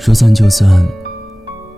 说散就散，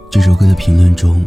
这首歌的评论中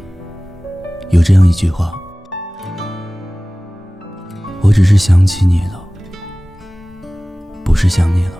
有这样一句话：“我只是想起你了，不是想你了。”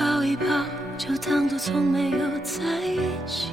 抱一抱，就当作从没有在一起。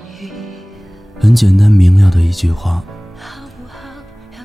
很简单明了的一句话，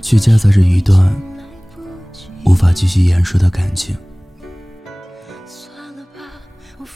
却夹杂着一段无法继续言说的感情。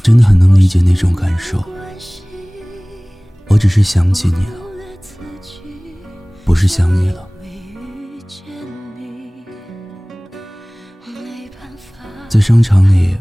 真的很能理解那种感受。我只是想起你了，不是想你了。在商场里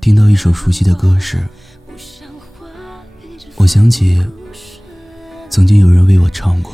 听到一首熟悉的歌时，我想起曾经有人为我唱过，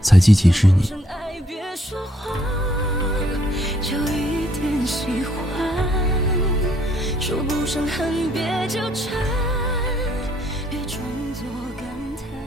才记起是你。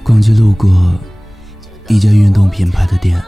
逛街路过一家运动品牌的店，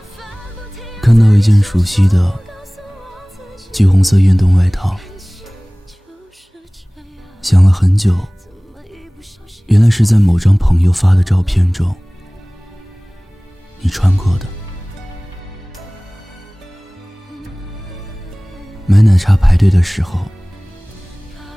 看到一件熟悉的橘红色运动外套，想了很久，原来是在某张朋友发的照片中你穿过的。买奶茶排队的时候。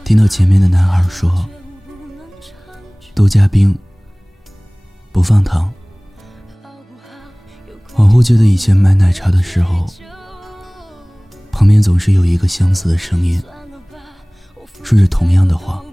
听到前面的男孩说：“都加冰，不放糖。”恍惚觉得以前买奶茶的时候，旁边总是有一个相似的声音，说着同样的话。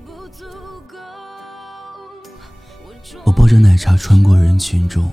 我抱着奶茶穿过人群中，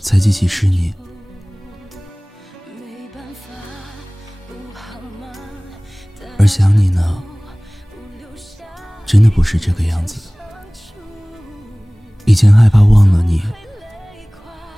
才记起是你。而想你呢，真的不是这个样子的。以前害怕忘了你，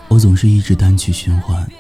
我总是一直单曲循环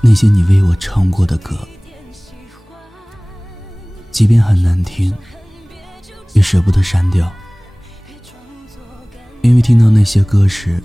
那些你为我唱过的歌，即便很难听，也舍不得删掉，因为听到那些歌时，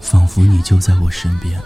仿佛你就在我身边。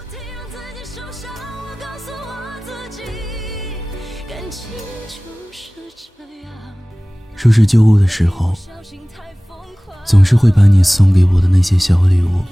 收拾旧物的时候，总是会把你送给我的那些小礼物，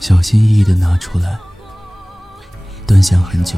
小心翼翼的拿出来，端详很久。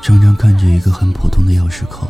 常常看着一个很普通的钥匙扣，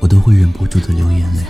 我都会忍不住的流眼泪。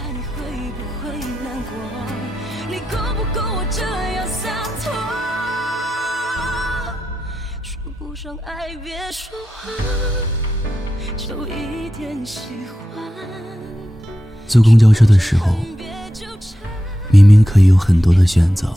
爱别说话，就一点喜欢。坐公交车的时候，明明可以有很多的选择，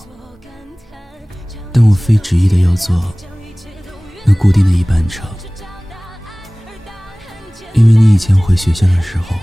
但我非执意的要坐那固定的一班车，因为你以前回学校的时候，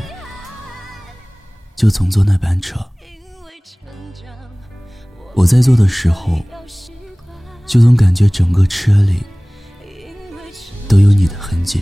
就总坐那班车。我在坐的时候，就总感觉整个车里。都有你的痕迹，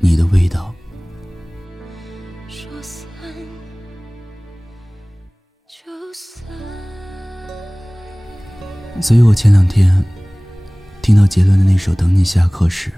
你的味道。所以我前两天听到杰伦的那首《等你下课时》，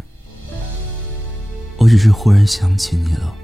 我只是忽然想起你了，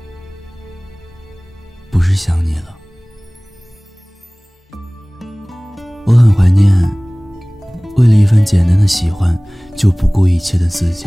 不是想你了。我很怀念为了一份简单的喜欢。就不顾一切的自己，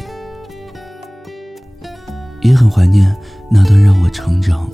也很怀念那段让我成长、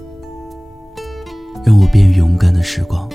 让我变勇敢的时光，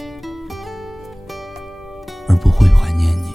而不会怀念你。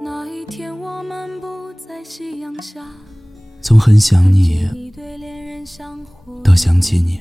那一天我漫步在夕阳下，从很想你到想起你，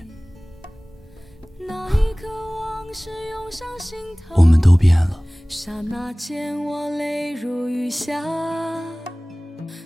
那一刻往事涌上心头，我们都变了。刹那间，我泪如雨下。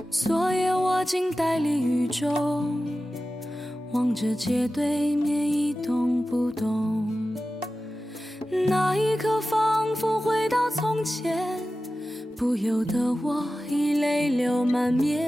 昨夜我静呆立雨中，望着街对面一动不动。那一刻，仿佛回到从前，不由得我已泪流满面。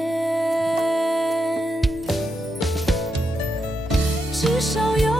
至少有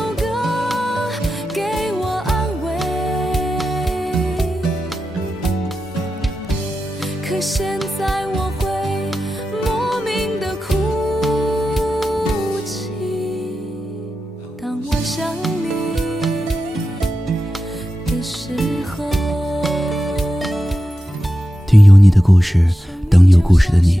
的故事，等有故事的你。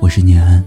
我是念安，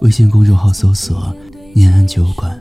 微信公众号搜索“念安酒馆”，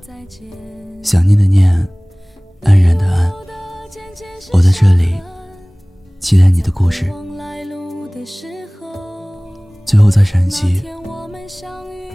想念的念，安然的安。我在这里，期待你的故事。最后，在陕西，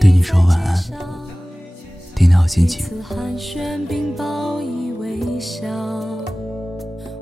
对你说晚安，天天好心情。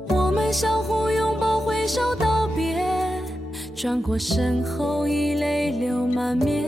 我们相互拥抱，挥手道别，转过身后已泪流满面。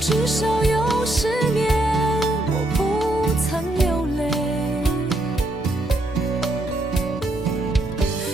至少有十年我不曾流泪。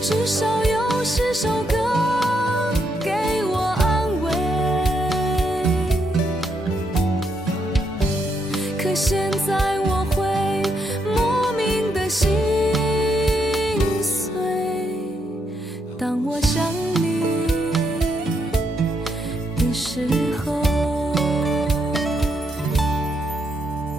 至少有十首歌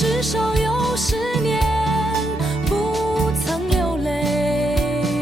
至少有十年不曾流泪，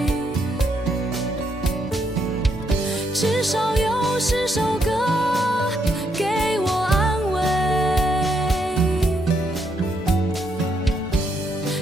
至少有十首歌给我安慰。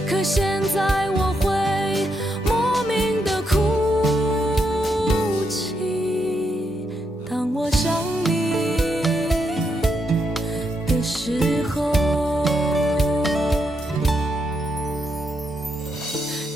可现在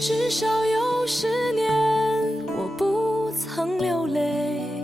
至少有十年，我不曾流泪。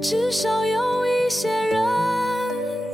至少有一些人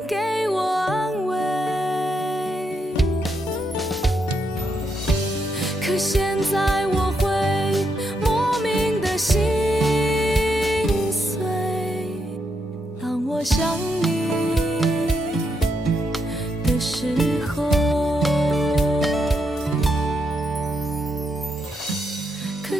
给我安慰。可现在我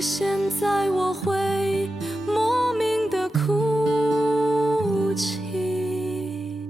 现在我会莫名的哭泣，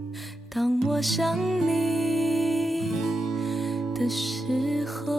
当我想你的时候。